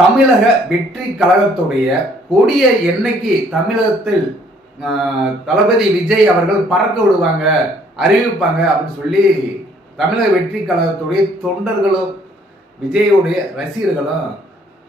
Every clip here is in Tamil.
தமிழக வெற்றி கழகத்துடைய கொடிய என்னைக்கு தமிழகத்தில் தளபதி விஜய் அவர்கள் பறக்க விடுவாங்க அறிவிப்பாங்க அப்படின்னு சொல்லி தமிழக வெற்றி கழகத்துடைய தொண்டர்களும் விஜயுடைய ரசிகர்களும்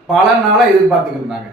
பல நாளாக எதிர்பார்த்துக்கிட்டு இருந்தாங்க.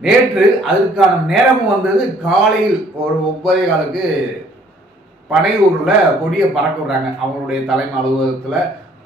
நேற்று அதற்கான நேரமும் வந்தது காலையில் ஒரு ஒன்பதே காலுக்கு. பனையூரில் கொடியை பறக்க விடுறாங்க. அவங்களுடைய தலைமை அலுவலகத்தில்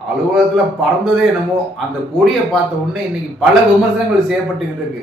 அலுவலகத்தில் பறந்ததே என்னமோ அந்த கொடியை பார்த்த உடனே இன்னைக்கு பல விமர்சனங்கள் செய்யப்பட்டுக்கிட்டு இருக்கு.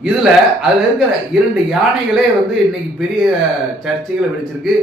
இதில் அதில் இருக்கிற இரண்டு யானைகளே வந்து இன்னைக்கு பெரிய சர்ச்சைகளை வெடிச்சிருக்கு.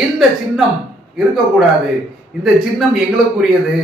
இந்த சின்னம் இருக்கக்கூடாது. இந்த சின்னம் எங்களுக்குரியது.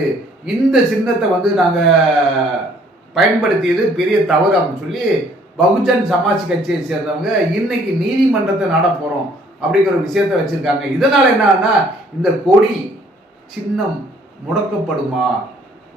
இந்த சின்னத்தை வந்து நாங்கள் பயன்படுத்தியது பெரிய தவறு அப்படின்னு சொல்லி பகுஜன் சமாஜ் கட்சியை சேர்ந்தவங்க இன்னைக்கு நீதிமன்றத்தை நாட போகிறோம் அப்படிங்கிற விஷயத்த விஷயத்தை இதனால் என்னன்னா இந்த கொடி சின்னம் முடக்கப்படுமா?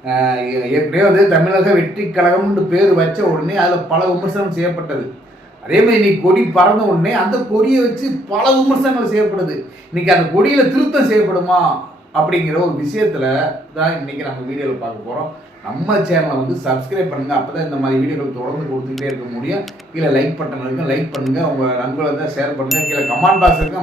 ஏ- ஏற்கனவே வந்து தமிழக வெற்றி கழகம்னு பேர் வச்ச உடனே அதில் பல விமர்சனம் செய்யப்பட்டது. அதே மாதிரி இன்னைக்கு கொடி பறந்த உடனே அந்த கொடியை வச்சு பல விமர்சனங்கள் செய்யப்படுது. இன்னைக்கு அந்த கொடியில் திருத்தம் செய்யப்படுமா? அப்படிங்கிற ஒரு விஷயத்தில் தான் இன்னைக்கு நம்ம வீடியோவில் பார்க்க போகிறோம் நம்ம சேனலை வந்து சப்ஸ்கிரைப் அப்போ தான் இந்த மாதிரி வீடியோக்கள் தொடர்ந்து கொடுத்துக்கிட்டே இருக்க முடியும். கீழே லைக் பட்டன் இருக்கு. லைக் பண்ணுங்கள் உங்கள் நண்பர்களை தான் ஷேர் பண்ணுங்கள் கீழே கமெண்ட் பாக்ஸ் இருக்குது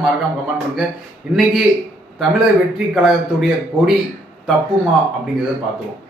மறக்காமல் கமெண்ட் பண்ணுங்கள் இன்றைக்கி தமிழக வெற்றி கழகத்துடைய கொடி தப்புமா அப்படிங்கிறத பார்த்துருவோம்.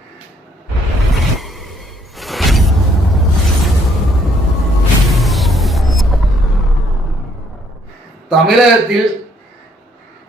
தமிழகத்தில்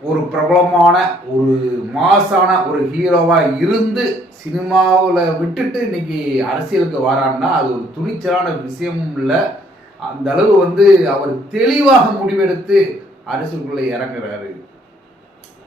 ஒரு பிரபலமான ஒரு மாசான ஒரு ஹீரோவாக இருந்து சினிமாவில் விட்டுட்டு இன்னைக்கு அரசியலுக்கு வரான்னா அது ஒரு துணிச்சலான விஷயமும் இல்லை அந்த அளவு வந்து அவர் தெளிவாக முடிவெடுத்து அரசியலுக்குள்ளே இறங்குறாரு.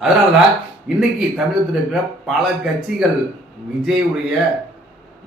அதனால தான் இன்னைக்கு தமிழகத்தில் இருக்கிற பல கட்சிகள் விஜயுடைய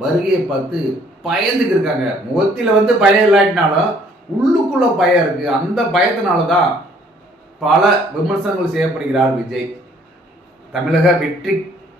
வருகையை பார்த்து பயந்துக்கு இருக்காங்க. முகத்தில் வந்து பயம் இல்லாட்டினாலும் உள்ளுக்குள்ள பயம் இருக்கு. அந்த பயத்தினால தான் பல விமர்சனங்கள் செய்யப்படுகிறார் விஜய். தமிழக வெற்றி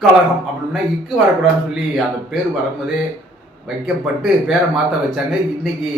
கழகம் அப்படின்னா இக்கு வரக்கூடாதுன்னு சொல்லி அந்த பேர் வரும்போதே வைக்கப்பட்டு பேரை மாற்ற வச்சாங்க. இன்னைக்கு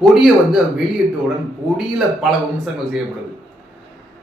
கொடியை வந்து வெளியிட்டவுடன் கொடியில் பல விமர்சனங்கள் செய்யப்படுது.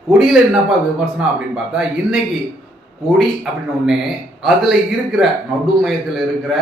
கொடியில் என்னப்பா விமர்சனம் அப்படின்னு பார்த்தா இன்னைக்கு கொடி அப்படின்னு ஒன்னே அதில் இருக்கிற நடுமையத்தில் இருக்கிற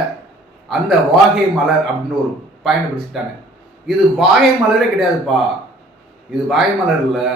அந்த வாகை மலர் அப்படின்னு ஒரு பயனை பிடிச்சிட்டாங்க இது வாகை மலரே கிடையாதுப்பா. இது வாகை மலர் இல்லை.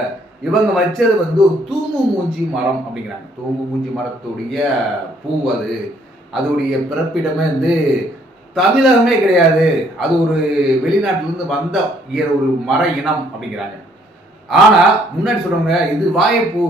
இவங்க வச்சது வந்து ஒரு தூங்கு மூஞ்சி மரம் அப்படிங்கிறாங்க. தூங்கு மூஞ்சி மரத்துடைய பூ அது. அதோடைய பிறப்பிடமே வந்து தமிழகமே கிடையாது. அது ஒரு வெளிநாட்டிலிருந்து வந்த ஒரு மர இனம் அப்படிங்கிறாங்க. ஆனால் முன்னாடி சொல்கிறவங்க இது வாழைப்பூ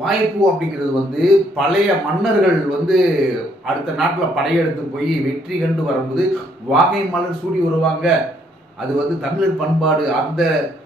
வாழைப்பூ அப்படிங்கிறது வந்து பழைய மன்னர்கள் வந்து அடுத்த நாட்டில் படையெடுத்து போய் வெற்றி கண்டு வரும்போது வாகை மலர் சூடி வருவாங்க. அது வந்து தமிழர் பண்பாடு அந்த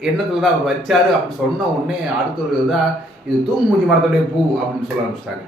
எண்ணத்தில் தான் அவர் வச்சாரு அப்படின்னு சொன்ன உடனே அடுத்த ஒரு தான் இது தூங்குமூஞ்சி மரத்துடைய பூ அப்படின்னு சொல்ல ஆரம்பிச்சிட்டாங்க.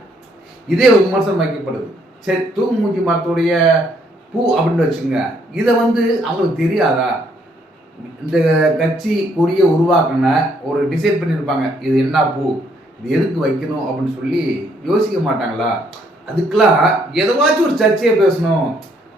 இதே ஒரு விமர்சனம் வைக்கப்படுது. சரி தூங்குமூஞ்சி மரத்துடைய பூ அப்படின்னு வச்சுங்க இதை வந்து அவங்களுக்கு தெரியாதா? இந்த கட்சி கொடியை உருவாக்கின ஒரு டிசைட் பண்ணியிருப்பாங்க இது என்ன பூ? இது எதுக்கு வைக்கணும் அப்படின்னு சொல்லி யோசிக்க மாட்டாங்களா? அதுக்கெல்லாம் எதவாச்சும் ஒரு சர்ச்சையை பேசணும்.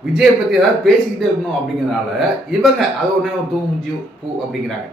விஜயை பற்றி ஏதாவது பேசிக்கிட்டே இருக்கணும் அப்படிங்கிறனால இவங்க அது ஒன்றே ஒரு தூங்குஞ்சி பூ அப்படிங்கிறாங்க.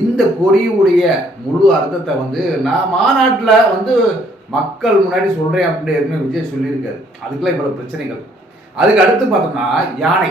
இந்த கொடியுடைய முழு அர்த்தத்தை வந்து நான் மாநாட்டில் வந்து மக்கள் முன்னாடி சொல்கிறேன் அப்படின்னு விஜய் சொல்லியிருக்காரு. அதுக்கெல்லாம் இவ்வளோ பிரச்சனைகள். அதுக்கு அடுத்து பார்த்தோம்னா யானை.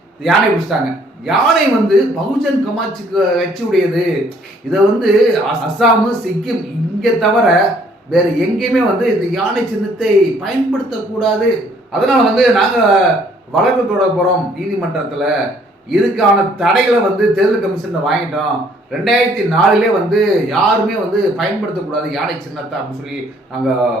யானை பிடிச்சிட்டாங்க. யானை வந்து பகுஜன் கமாச்சு கட்சியுடையது. இதை வந்து அஸ்- அஸ்ஸாமு சிக்கிம் இங்கே தவிர வேறு எங்கேயுமே வந்து இந்த யானை சின்னத்தை பயன்படுத்தக்கூடாது. அதனால் வந்து நாங்கள் வழக்கு தொட போகிறோம் நீதிமன்றத்தில். இதுக்கான தடைகளை வந்து தேர்தல் கமிஷனில் வாங்கிட்டோம். ரெண்டாயிரத்தி நாலுலே வந்து யாருமே வந்து பயன்படுத்தக்கூடாது யானை சின்னத்தை அப்படின்னு சொல்லி நாங்கள்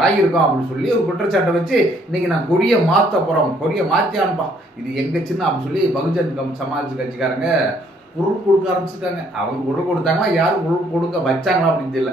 வாங்கியிருக்கோம் அப்படின்னு சொல்லி ஒரு குற்றச்சாட்டை வச்சு இன்னைக்கு நான் கொடியை மாற்ற போகிறோம் கொடியை மாற்றி அனுப்பா இது எங்கள் சின்ன அப்படின்னு சொல்லி பகுஜன் கம் சமாஜ் கட்சிக்காரங்க குரல் கொடுக்க ஆரம்பிச்சிட்டாங்க. அவங்க குரல் கொடுத்தாங்களா? யாரும் குரல் கொடுக்க வச்சாங்களா அப்படின்னு தெரியல.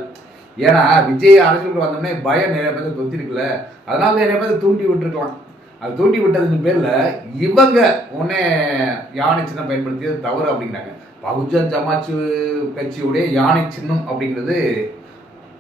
ஏன்னா விஜய் அரசியலுக்கு வந்தோடனே பயம் நிறைய பேர் தொத்திருக்குல்ல. அதனால நிறைய பேர் தூண்டி விட்டுருக்கலாம். அது தூண்டி விட்டதுக்கு பேரில் இவங்க உடனே யானை சின்னம் பயன்படுத்தியது தவறு அப்படிங்கிறாங்க. பகுஜன் சமாஜ் கட்சியுடைய யானை சின்னம் அப்படிங்கிறது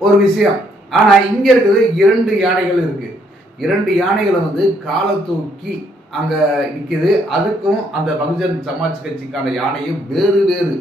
ஒரு விஷயம். ஆனால் இங்கே இருக்குது இரண்டு யானைகள் இருக்குது இரண்டு யானைகளை வந்து காலை தூக்கி அங்கே நிற்கிது அதுக்கும் அந்த பகுஜன் சமாஜ் கட்சிக்கான யானையும் வேறு வேறு.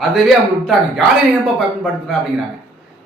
அதவே அவங்க விட்டாங்க. யானை ஏன்பா பயன்படுத்துகிறேன் அப்படிங்கிறாங்க.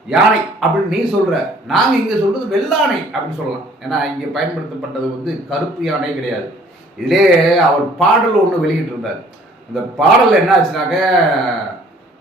யானை அப்படின்னு நீ சொல்கிற நாங்கள் இங்கே சொல்கிறது வெள்ளானை அப்படின்னு சொல்லலாம். ஏன்னா இங்கே பயன்படுத்தப்பட்டது வந்து கருப்பு யானை கிடையாது. இதிலே அவர் பாடல் ஒன்று வெளியிட்டு இருந்தார் அந்த பாடலில் என்ன ஆச்சுனாக்க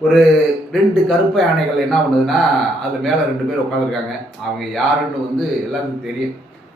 ஒரு ரெண்டு கருப்பு யானைகள் என்ன பண்ணுதுன்னா அது மேலே ரெண்டு பேர் உட்காந்துருக்காங்க அவங்க யாருன்னு வந்து எல்லாருக்கும் தெரியும்.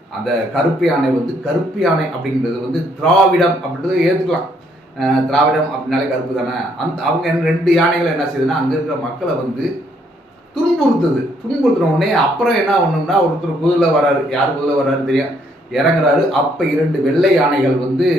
அந்த கருப்பு யானை வந்து கருப்பு யானை அப்படிங்கிறது வந்து திராவிடம் அப்படின்றத ஏற்றுக்கலாம் திராவிடம் அப்படின்னாலே கருப்பு தானே. அந்த அவங்க என்ன- ரெண்டு யானைகள் என்ன செய்யுதுன்னா அங்கே இருக்கிற மக்களை வந்து துன்புறுத்துது. துன்புறுத்துன உடனே அப்புறம் என்ன ஒண்ணுன்னா ஒருத்தர் குதிரை வராரு. யார் குதிரை வராரு தெரியும்? இறங்குறாரு. அப்ப இரண்டு வெள்ளை யானைகள் வந்து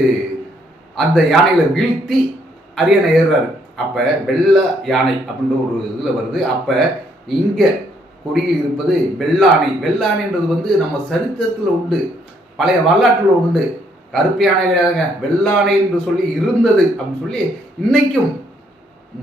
அந்த யானைகளை வீழ்த்தி அரியணை ஏறுறாரு. அப்ப வெள்ளை யானை அப்படின்ற ஒரு இதுல வருது. அப்ப இங்க கொடியில் இருப்பது வெள்ளானை. வெள்ளானைன்றது வந்து நம்ம சரித்திரத்துல உண்டு. பழைய வரலாற்றுல உண்டு. கருப்பு யானை கிடையாதுங்க. வெள்ளானை என்று சொல்லி இருந்தது அப்படின்னு சொல்லி இன்னைக்கும்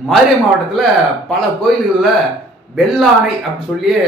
மதுரை மாவட்டத்தில் பல கோயில்களில் வெள்ளானை அப்படின்னு சொல்லியே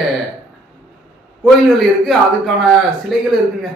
கோயில்கள் இருக்குது அதுக்கான சிலைகள் இருக்குங்க.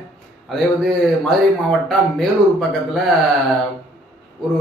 அதே வந்து மதுரை மாவட்டம் மேலூர் பக்கத்தில் ஒரு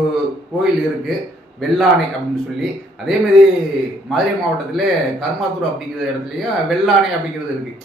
கோயில் இருக்குது வெள்ளானை அப்படின்னு சொல்லி. அதேமாரி மதுரை மாவட்டத்தில் கர்மாத்தூர் அப்படிங்கிற இடத்துலையும் வெள்ளானை அப்படிங்கிறது இருக்குது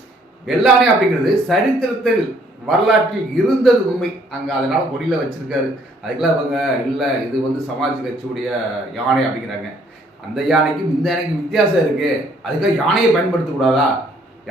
வெள்ளானை அப்படிங்கிறது சரித்திரத்தில் வரலாற்றில் இருந்தது உண்மை. அங்கே அதனால் கொடியில் வச்சுருக்காரு. அதுக்கெல்லாம் இவங்க இல்லை இது வந்து சமாஜ் கட்சியுடைய யானை அப்படிங்கிறாங்க. அந்த யானைக்கும் இந்த யானைக்கும் வித்தியாசம் இருக்கு. அதுக்காக யானையை பயன்படுத்தக்கூடாதா?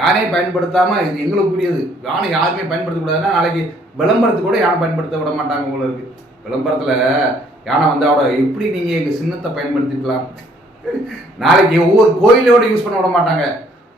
யானையை பயன்படுத்தாம இது எங்களுக்குரியது யானை யாருமே பயன்படுத்தக்கூடாதுன்னா நாளைக்கு விளம்பரத்துக்கு கூட யானை பயன்படுத்த விட மாட்டாங்க உங்களுக்கு விளம்பரத்தில் யானை வந்து அவட எப்படி நீங்கள் எங்கள் சின்னத்தை பயன்படுத்திக்கலாம்? நாளைக்கு ஒவ்வொரு கோயிலோட யூஸ் பண்ண விட மாட்டாங்க.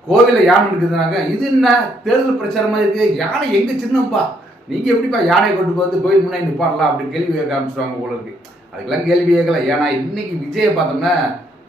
கோவிலில் யானை இருக்குதுனாங்க இது என்ன தேர்தல் பிரச்சாரம் மாதிரி இருக்குது யானை எங்கள் சின்னப்பா நீங்கள் எப்படிப்பா யானை கொண்டு வந்து கோயில் முன்னாடி நிப்பாடலாம் அப்படின்னு கேள்வி கேட்க ஆரம்பிச்சிருவாங்க உங்களுக்கு அதுக்கெல்லாம் கேள்வி கேட்கல. ஏன்னா இன்னைக்கு விஜயை பார்த்தோம்னா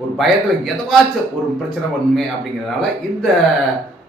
ஒரு பயத்தில் எதவாச்சும் ஒரு பிரச்சனை பண்ணுமே அப்படிங்கிறதுனால இந்த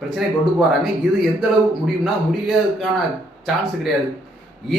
பிரச்சனையை கொண்டு போகிறாங்க இது எந்த அளவு முடியும்னா முடியறதுக்கான சான்ஸ் கிடையாது.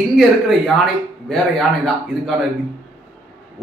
இங்கே இருக்கிற யானை வேற யானை தான். இதுக்கான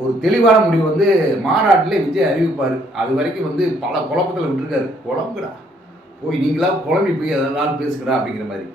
ஒரு தெளிவான முடிவு வந்து மாநாட்டிலே விஜய் அறிவிப்பார். அது வரைக்கும் வந்து பல குழப்பத்தில் விட்டுருக்காரு. குழம்புடா. போய் நீங்களா குழம்பி போய் அதெல்லாம் பேசுகிறா அப்படிங்கிற மாதிரி.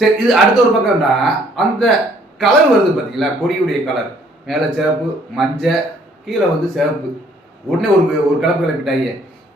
சரி இது அடுத்த ஒரு பக்கம்னா அந்த கலர் வருது பார்த்தீங்களா கொடியுடைய கலர். மேலே சிறப்பு மஞ்சள் கீழே வந்து சிறப்பு உடனே ஒரு ஒரு கலப்பு கிளப்பிட்டாங்க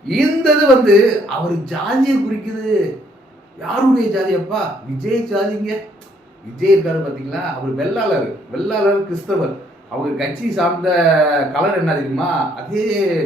இந்த இது வந்து அவர் ஜாதியை குறிக்குது. யாருடைய ஜாதி அப்பா? விஜய் ஜாதிங்க. விஜய் இருக்காரு பார்த்தீங்களா அவர் வெள்ளாளர். வெள்ளாளர் கிறிஸ்தவர். அவங்க கட்சி சார்ந்த கலர் என்ன தெரியுமா? அதே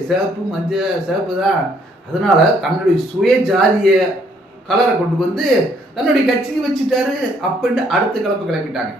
சிவப்பு மஞ்சள் சிவப்பு தான். அதனால தன்னுடைய சுய ஜாதிய கலரை கொண்டு வந்து தன்னுடைய கட்சியை வச்சுட்டாரு அப்படின்னு அடுத்த கலப்பு கிளப்பிட்டாங்க.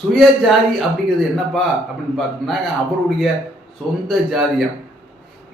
சுய ஜாதி அப்படிங்கிறது என்னப்பா அப்படின்னு பார்த்தோம்னா அவருடைய சொந்த ஜாதியம்.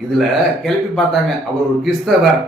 இதுல கிளப்பி பார்த்தாங்க அவர் ஒரு கிறிஸ்தவர்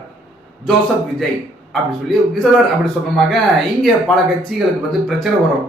ஜோசப் விஜய் அப்படி சொல்லி கிறிஸ்தவர் அப்படி சொன்னமாக இங்க பல கட்சிகளுக்கு வந்து பிரச்சனை வரும்.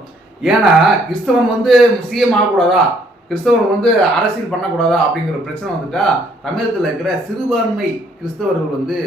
ஏன்னா கிறிஸ்தவன் வந்து முஸ்லீம் ஆகக்கூடாதா? கிறிஸ்தவர்கள் வந்து அரசியல் பண்ணக்கூடாதா அப்படிங்கிற பிரச்சனை வந்துட்டா தமிழகத்தில் இருக்கிற சிறுபான்மை கிறிஸ்தவர்கள் வந்து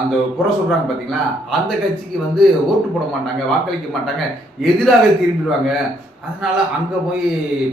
அந்த குறை சொல்கிறாங்க பார்த்தீங்களா அந்த கட்சிக்கு வந்து ஓட்டு போட மாட்டாங்க வாக்களிக்க மாட்டாங்க எதிராக திரும்பிடுவாங்க. அதனால அங்கே போய்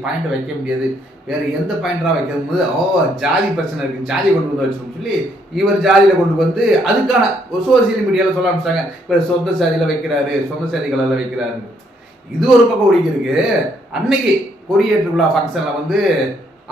பாயிண்ட் வைக்க முடியாது. வேறு எந்த பாயிண்டாக வைக்கும் போது ஓ ஜாதி பிரச்சனை இருக்குது ஜாதி கொண்டு வந்து வச்சிருக்கோம் சொல்லி இவர் ஜாதியில் கொண்டு வந்து அதுக்கான சோசியல் மீடியாவில் சொல்ல ஆரம்பிச்சிட்டாங்க இவர் சொந்த சாதியில் வைக்கிறாரு சொந்த சாதிகளில் வைக்கிறாரு இது ஒரு பக்கம் ஒழிக்கிறதுக்கு அன்னைக்கு கொடியேற்று விழா ஃபங்க்ஷனில் வந்து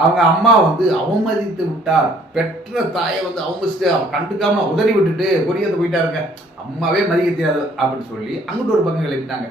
அவங்க அம்மா வந்து அவமதித்து விட்டார். பெற்ற தாயை வந்து அவமதிச்சுட்டு அவன் கண்டுக்காம உதறி விட்டுட்டு கொடியேற்ற போயிட்டாருங்க. அம்மாவே மதிக்க தெரியாது அப்படின்னு சொல்லி அங்கிட்டு ஒரு பக்கம் கிளப்பிட்டாங்க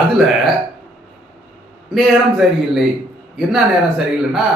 அதில் நேரம் சரியில்லை. என்ன நேரம் சரியில்லைன்னா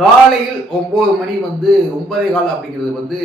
காலையில் ஒம்பது மணி வந்து ஒன்பதே கால் அப்படிங்கிறது வந்து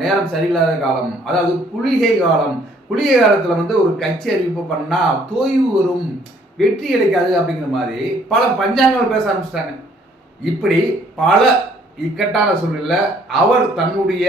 நேரம் சரியில்லாத காலம். அதாவது குளிகை காலம். குளிகை காலத்தில் வந்து ஒரு கட்சி அறிவிப்பு பண்ணால் தோய்வு வரும். வெற்றி கிடைக்காது அப்படிங்கிற மாதிரி பல பஞ்சாங்கங்கள் பேச ஆரம்பிச்சிட்டாங்க. இப்படி பல இக்கட்டான சூழ்நிலையில அவர் தன்னுடைய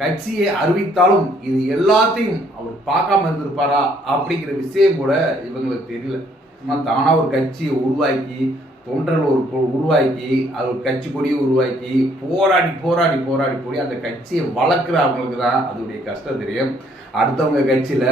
கட்சியை அறிவித்தாலும் இது எல்லாத்தையும் அவர் பார்க்காம இருந்திருப்பாரா அப்படிங்கிற விஷயம் கூட இவங்களுக்கு தெரியல. சும்மா தானா ஒரு கட்சியை உருவாக்கி தொண்டர்கள் ஒரு உருவாக்கி அது ஒரு கட்சி கொடியை உருவாக்கி போராடி போராடி போராடி போய் அந்த கட்சியை வளர்க்குற அவங்களுக்கு தான் அதோடைய கஷ்டம் தெரியும். அடுத்தவங்க கட்சியில்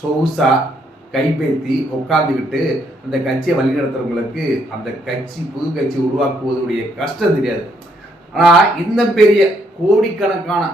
சொகுசா கைப்பேத்தி உட்காந்துக்கிட்டு அந்த கட்சியை வழிநடத்துறவங்களுக்கு அந்த கட்சி புது கட்சி உருவாக்குவதுடைய கஷ்டம் தெரியாது. ஆனால் இந்த பெரிய கோடிக்கணக்கான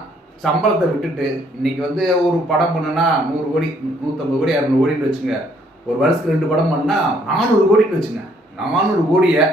சம்பளத்தை விட்டுட்டு இன்னைக்கு வந்து ஒரு படம் பண்ணுனா நூறு கோடி நூற்றம்பது கோடி இரநூறு கோடின்னு வச்சுங்க. ஒரு வருஷத்துக்கு ரெண்டு படம் பண்ணால் நானூறு கோடின்னு வச்சுங்க. நானூறு கோடியை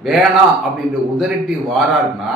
வேணாம் அப்படின்ற உதறிட்டு வாராருன்னா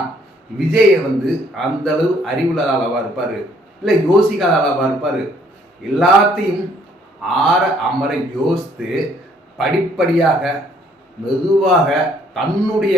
விஜயை வந்து அந்தளவு அறிவுள்ள இல்லை யோசிக்காத இருப்பார்? எல்லாத்தையும் ஆற அமர யோசித்து படிப்படியாக மெதுவாக தன்னுடைய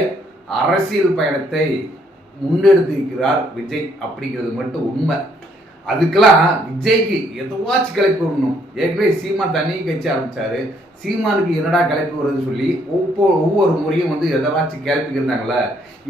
அரசியல் பயணத்தை முன்னெடுத்திருக்கிறார் விஜய் அப்படிங்கிறது மட்டும் உண்மை. அதுக்கெல்லாம் விஜய்க்கு எதுவாச்சும் கிளப்பி விடணும் ஏற்கனவே சீமான் தண்ணியும் கட்சி ஆரம்பிச்சாரு. சீமானுக்கு என்னடா கிளப்பி வருதுன்னு சொல்லி ஒவ்வொரு ஒவ்வொரு முறையும் வந்து எதவாச்சும் கிளப்பிக்கிருந்தாங்களே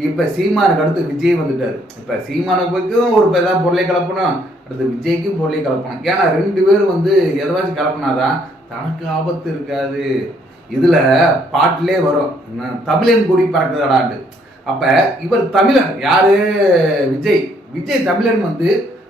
இப்போ சீமானுக்கு அடுத்து விஜய் வந்துட்டார். இப்போ சீமானுக்கும் ஒரு ஏதாவது பொருளை கிளப்பணும் அடுத்து விஜய்க்கும் பொருளையும் கலப்பணும். ஏன்னா ரெண்டு பேரும் வந்து எதவாச்சும் கலப்பினாதான் தனக்கு ஆபத்து இருக்காது. இதில் பாட்டிலே வரும். தமிழன் கூடி பறக்குதாடாண்டு அப்போ இவர் தமிழன். யார்? விஜய். விஜய் தமிழன் வந்து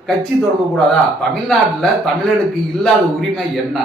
கட்சி தொடங்கக்கூடாதா தமிழ்நாட்டில் தமிழனுக்கு இல்லாத உரிமை என்ன?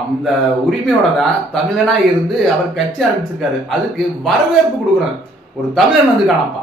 அந்த உரிமையோட தான் தமிழனாக இருந்து அவர் கட்சி ஆரம்பிச்சிருக்காரு. அதுக்கு வரவேற்பு கொடுக்குறாரு. ஒரு தமிழன் வந்து காணப்பா.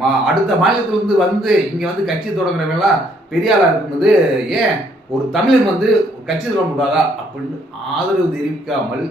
மா அடுத்த மாநிலத்திலேருந்து வந்து இங்கே வந்து கட்சி தொடங்குறவங்களாம் பெரிய ஆளா இருக்கும்போது ஏன்? ஒரு தமிழன் வந்து கட்சி தொடங்க முடியாதா அப்படின்னு ஆதரவு தெரிவிக்காமல்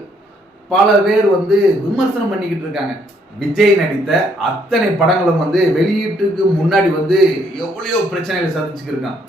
பல பேர் வந்து விமர்சனம் பண்ணிக்கிட்டு இருக்காங்க. விஜய் நடித்த அத்தனை படங்களும் வந்து வெளியீட்டுக்கு முன்னாடி வந்து எவ்வளையோ பிரச்சனைகளை சந்திச்சுக்கிருக்கான்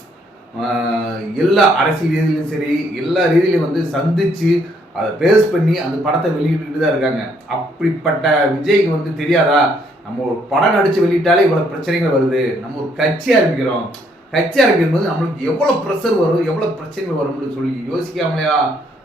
எல்லா அரசியல் ரீதியிலும் சரி எல்லா ரீதியிலையும் வந்து சந்திச்சு அதை பேஸ் பண்ணி அந்த படத்தை வெளியிட்டு தான் இருக்காங்க. அப்படிப்பட்ட விஜய்க்கு வந்து தெரியாதா? நம்ம ஒரு படம் நடிச்சு வெளியிட்டாலே இவ்வளவு பிரச்சனைகள் வருது. நம்ம ஒரு கட்சி ஆரம்பிக்கிறோம் கட்சி ஆரம்பிக்கும் போது நம்மளுக்கு எவ்வளோ ப்ரெஷர் வரும் எவ்வளோ பிரச்சனைகள் வரும்னு சொல்லி யோசிக்காமலையா?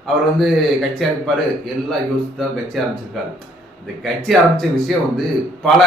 அவர் வந்து கட்சி ஆரம்பிப்பார் எல்லாம் யோசித்து தான் கட்சி ஆரம்பிச்சிருக்காரு. இந்த கட்சி ஆரம்பித்த விஷயம் வந்து பல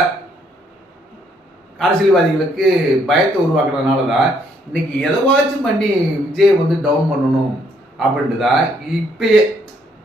அரசியல்வாதிகளுக்கு பயத்தை உருவாக்குறதுனால தான் இன்னைக்கு எதவாச்சும் பண்ணி விஜயை வந்து டவுன் பண்ணணும் அப்படின்ட்டு தான் இப்பயே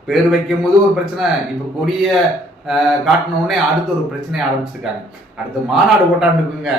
பேர் வைக்கும் போது ஒரு பிரச்சனை இப்போ கொடிய காட்டினோடனே அடுத்த அடுத்து ஒரு பிரச்சனையை ஆரம்பிச்சிருக்காங்க. அடுத்து மாநாடு போட்டான்னு இருக்குங்க.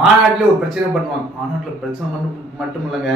மாநாட்டிலே ஒரு பிரச்சனை பண்ணுவாங்க. மாநாட்டில் பிரச்சனை மட்டும் மட்டும் இல்லைங்க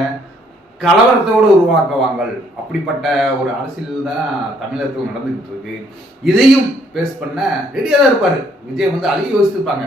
கலவரத்தோடு உருவாக்குவாங்கள். அப்படிப்பட்ட ஒரு அரசியல் தான் தமிழகத்தில் நடந்துகிட்டு இருக்கு. இதையும் பேஸ் பண்ண ரெடியாக தான் இருப்பார். விஜய் வந்து அதையும் யோசித்துப்பாங்க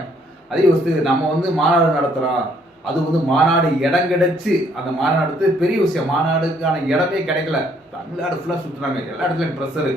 அதையும் யோசித்து நம்ம வந்து மாநாடு நடத்துகிறோம் அது வந்து மாநாடு இடம் கிடைச்சி அந்த மாநாடு பெரிய விஷயம். மாநாடுக்கான இடமே கிடைக்கல. தமிழ்நாடு ஃபுல்லாக சுற்றுறாங்க எல்லா இடத்துலையும் ப்ரெஷரு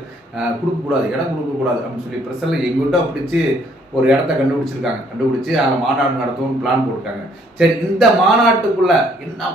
கொடுக்கக்கூடாது. இடம் கொடுக்கக்கூடாது அப்படின்னு சொல்லி ப்ரெஷரில் எங்கிட்ட பிடிச்சி ஒரு இடத்த கண்டுபிடிச்சிருக்காங்க. கண்டுபிடிச்சி அதில் மாநாடு நடத்தணும்னு பிளான் போட்டிருக்காங்க. சரி இந்த மாநாட்டுக்குள்ளே என்ன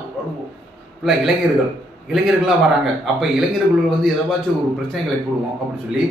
ஃபுல்லாக இளைஞர்கள் இளைஞர்களாக வராங்க. அப்போ இளைஞர்கள் வந்து எதாச்சும் ஒரு பிரச்சனை கிளப்பிவிடுவோம் அப்படின்னு சொல்லி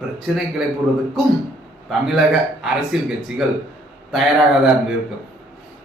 பிரச்சனை கிளப்பிவிடுறதுக்கும் தமிழக அரசியல் கட்சிகள் தயாராக தான் இருக்கும்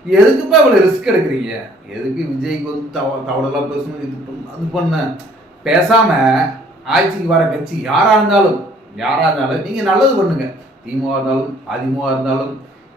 எதுக்குப்பா இவ்வளோ ரிஸ்க் எடுக்கிறீங்க? எதுக்கு விஜய்க்கு வந்து தவ தவறெல்லாம் பேசணும்? இது பண்ண அது பண்ண. பேசாமல் ஆட்சிக்கு வர கட்சி யாராக இருந்தாலும் யாராக இருந்தாலும் நீங்கள் நல்லது பண்ணுங்கள் திமுக இருந்தாலும் அதிமுக இருந்தாலும்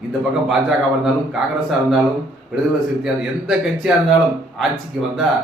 இந்த பக்கம் பாஜகவாக இருந்தாலும் காங்கிரஸாக இருந்தாலும் விடுதலை சிறுத்தையாக எந்த கட்சியாக இருந்தாலும் ஆட்சிக்கு வந்தால்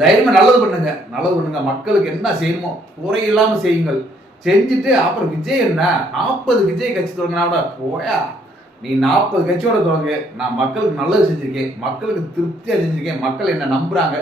தைரியமாக நல்லது பண்ணுங்க. நல்லது பண்ணுங்க. மக்களுக்கு என்ன செய்யணுமோ குறை இல்லாமல் செய்யுங்கள். செஞ்சுட்டு அப்புறம் விஜய் என்ன? நாற்பது விஜய் கட்சி தொடங்கினா போயா? நீ நாற்பது கட்சியோட தொடங்கு. நான் மக்களுக்கு நல்லது செஞ்சுருக்கேன். மக்களுக்கு திருப்தியாக செஞ்சுருக்கேன். மக்கள் என்ன நம்புகிறாங்க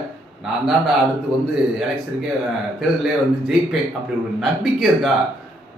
நான் தான்டா அடுத்து வந்து எலெக்ஷனுக்கே தேர்தலே வந்து ஜெயிப்பேன். அப்படி ஒரு நம்பிக்கை இருக்கா?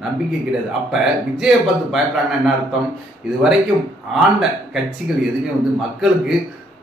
நம்பிக்கை கிடையாது. அப்ப விஜயை பார்த்து பயப்படுறாங்கன்னா என்ன அர்த்தம்? இது வரைக்கும் ஆண்ட கட்சிகள் எதுவுமே வந்து மக்களுக்கு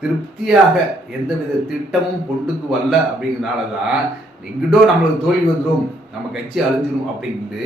திருப்தியாக எந்தவித திட்டமும் கொண்டுக்கு வரல அப்படிங்கிறனால தான் எங்கிட்டோ நம்மளுக்கு தோல்வி வந்துடும் நம்ம கட்சி அழிஞ்சிடும் அப்படின்ட்டு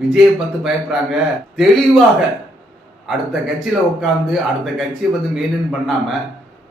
விஜயை பார்த்து பயப்படுறாங்க. தெளிவாக அடுத்த கட்சியில உட்காந்து அடுத்த கட்சியை வந்து மெயின்டைன் பண்ணாம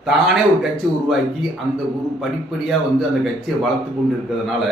தானே ஒரு கட்சி உருவாக்கி அந்த ஒரு படிப்படியா வந்து அந்த கட்சியை வளர்த்து கொண்டு இருக்கிறதுனால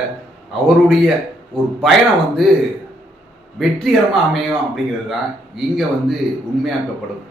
அவருடைய ஒரு பயணம் வந்து வெற்றிகரமாக அமையும் அப்படிங்கிறது தான் இங்கே வந்து உண்மையாக்கப்படும்.